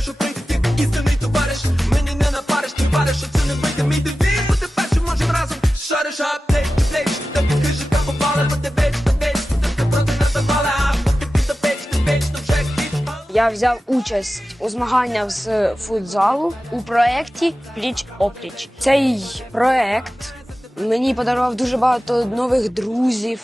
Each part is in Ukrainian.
знаєш, що істинний товариш, мені не напариш, ти вариш, що не вийде мій дебіт Бути першим можем разом шариш апдейт, апдейт, та під хижика попала, бо ти бейч, та бейч, ти проти нас напала, а ти під бейч, ти бейч, то вже хіч. Я взяв участь у змаганнях з е, футзалу у проєкті Пліч опліч. Цей проєкт мені подарував дуже багато нових друзів.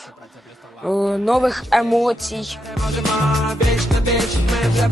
Е, нових емоцій. Ми вже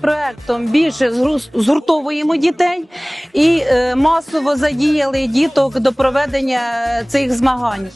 Проектом більше згуртовуємо дітей і е, масово задіяли діток до проведення цих змагань.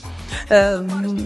Е,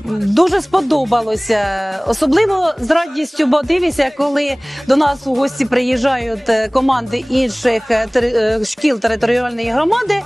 Дуже сподобалося, особливо з радістю, бо дивися, коли до нас у гості приїжджають е, команди інших е, е, шкіл територіальної громади.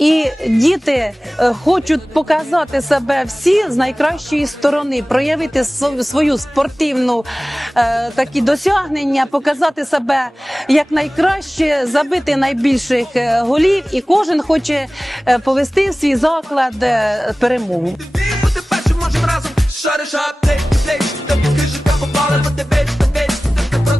І діти е, хочуть показати себе всі з найкращої сторони, проявити свою спортивну е, такі досягнення, показати себе як найкраще, забити найбільших е, голів, і кожен хоче повести в свій заклад перемогу. Бути